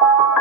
you.